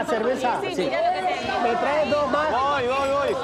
¿Más cerveza? Sí, sí, ¿Me traes dos más? Voy, voy, voy.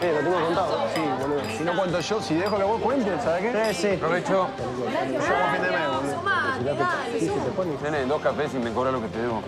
Eh, lo tengo contado. Sí, boludo. Si no cuento yo, si dejo que vos cuentes, ¿sabes qué? Sí, sí. Aprovecho. Nene, dos cafés y me cobra lo que te debo.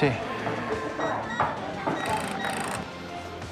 Sí.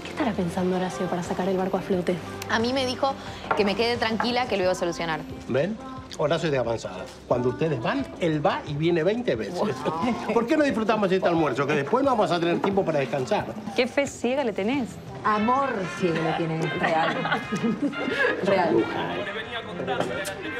¿Qué estará pensando Horacio para sacar el barco a flote? A mí me dijo que me quede tranquila, que lo iba a solucionar. ¿Ven? Horacio de avanzada. Cuando ustedes van, él va y viene 20 veces. ¿Por qué no disfrutamos este almuerzo? Que después no vamos a tener tiempo para descansar. ¿Qué fe ciega le tenés? Amor ciego le tiene real. Real.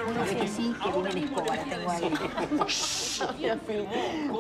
Uno que sí, que viene en escoba, la tengo ahí.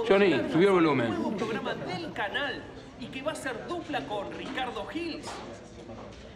Johnny, subió el volumen. nuevo programa del canal y que va a ser dupla con Ricardo Hills.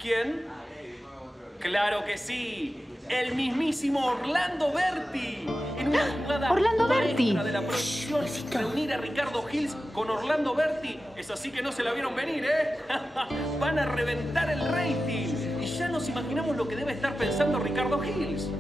¿Quién? Claro que sí. El mismísimo Orlando Berti. En una jugada Orlando Berti. de la producción, reunir a Ricardo Hills con Orlando Berti. Es así que no se la vieron venir, ¿eh? Van a reventar el rating. Y ya nos imaginamos lo que debe estar pensando Ricardo Hills.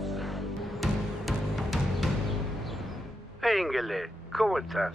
Engele, ¿cómo estás?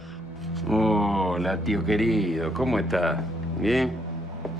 Hola, tío querido, ¿cómo estás? ¿Bien?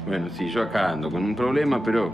Bueno, sí, yo acá ando con un problema, pero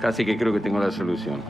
casi que creo que tengo la solución.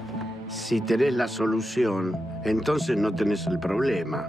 Si tenés la solución, entonces no tenés el problema.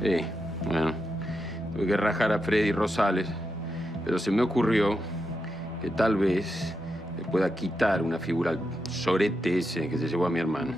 Sí, bueno, tuve que rajar a Freddy Rosales, pero se me ocurrió que tal vez le pueda quitar una figura al sorete ese que se llevó a mi hermano.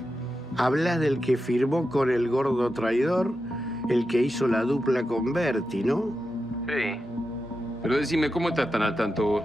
Hablas del que firmó con el gordo traidor, el que hizo la dupla con Berti, ¿no? Sí. Pero decime, ¿cómo estás tan al tanto vos?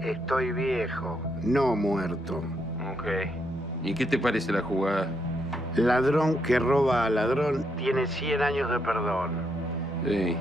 Estoy viejo, no muerto. Ok. ¿Y qué te parece la jugada? Ladrón que roba a ladrón tiene 100 años de perdón. Sí.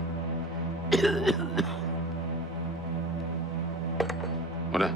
Hola,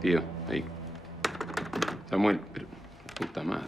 tío, ahí. Samuel, pero... Puta madre.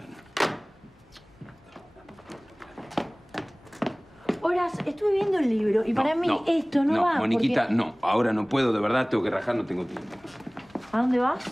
Horas, estuve viendo el libro y para mí esto no, va. Moniquita, porque- no. Ahora no puedo, de verdad, tengo que rajar, no tengo tiempo. ¿A dónde vas?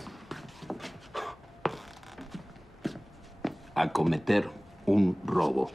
A cometer un robo.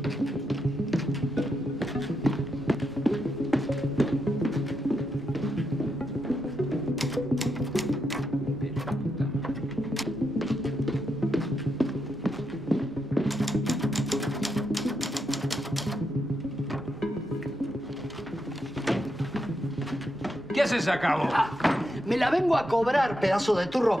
¿Qué haces acá? Me la vengo a cobrar, pedazo de turro.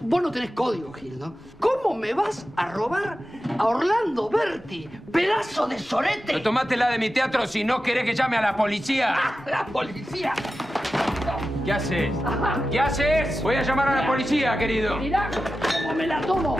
Vos no tenés código, Gil, ¿no? ¿Cómo me vas a robar a Orlando Berti, pedazo de sorete? Pero tomátela de mi teatro si no querés que llame a la policía. ¡Ah, ¡La policía! ¿Qué haces? ¿Qué haces? Voy a llamar a la policía, querido. Mirá cómo me la tomo.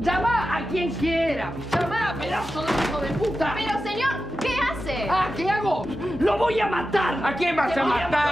Llamá a quien quiera. Llamá, pedazo de hijo de puta. Pero, señor, ¿qué ¡Lo voy a matar! ¿A quién vas a matar?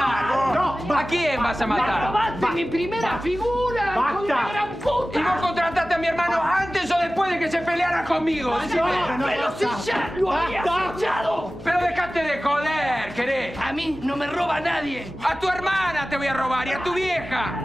No, ¿A quién vas a ¡Me matar? robaste Va- mi primera figura! ¡Basta! ¡Con gran puta! ¿Y vos contrataste a mi hermano antes o después de que se peleara conmigo? Decime. No, pero si ya lo habías echado. Pero dejate de joder, querés. A mí no me roba nadie. A tu hermana te voy a robar y a tu vieja.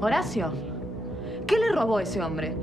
Horacio, ¿qué le robó ese hombre?